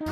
다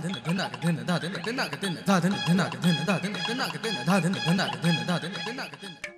된다 된다 된다 다 된다 된다 된다 다 된다 된다 된다 다 된다 된다 된다 다 된다 된다 된다 다 된다 된다 된다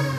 কি রে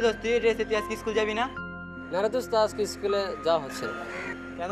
দোস্ত তুই ড্রেসে তুই আজকে স্কুল যাবি না? না রে দোস্ত আজকে স্কুলে যাওয়া হচ্ছে না। কেন?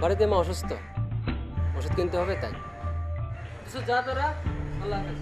বাড়িতে মা অসুস্থ। ওষুধ কিনতে হবে তাই। দোস্ত যা তোরা আল্লাহ হাফেজ।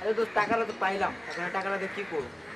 আরে দোস্ত টাকাটা তো পাইলাম এখন টাকাটা দিয়ে কি করব?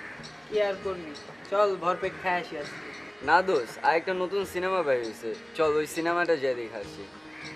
কি আর করবি? চল ভরপেট খাই আসি আজকে। না দোষ আর একটা নতুন সিনেমা বের হয়েছে চল ওই সিনেমাটা যেয়ে দেখে আসি।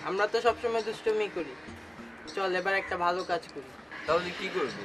আমরা তো সবসময় দুষ্টমি করি। চল এবার একটা ভালো কাজ করি। তাহলে কি করবি?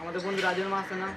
আমাদের বন্ধু রাজের মা আছে না?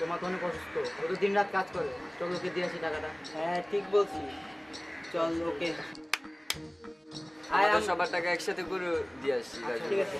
তোমার তো অনেক অসুস্থ। ও তো দিন রাত কাজ করে। চল ওকে দিয়ে আসি টাকাটা। হ্যাঁ ঠিক বলছি চল ওকে। আয় সবার টাকা একসাথে করে দিয়ে আসি ঠিক আছে।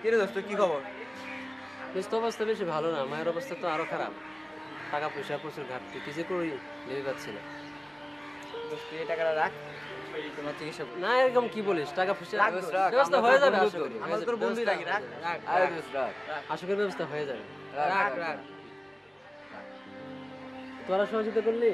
কি রে দোস্ত কি খবর? দোস্ত অবস্থা বেশি ভালো না। মায়ের অবস্থা তো আরও খারাপ। টাকা পয়সা প্রচুর ঘাটতি কি যে করি ভেবে পাচ্ছি না। দোস্ত এই টাকাটা রাখ। তোমার চিকিৎসা না এরকম কি বলিস? টাকা পয়সা রাখ দোস্ত, রাখ, ব্যবস্থা আমরা হয়ে যাবে বন্ধু আশা তো। করি আমার তোর বন্ধুই রাখি রাখ। রাখ আরে রাখ, দোস্ত রাখ। আশা করি ব্যবস্থা হয়ে যাবে। রাখ রাখ। তোরা সহযোগিতা করলি?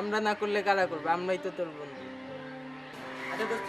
আমরা না করলে কারা করবে? আমরাই তো তোর বন্ধু। আচ্ছা দোস্ত।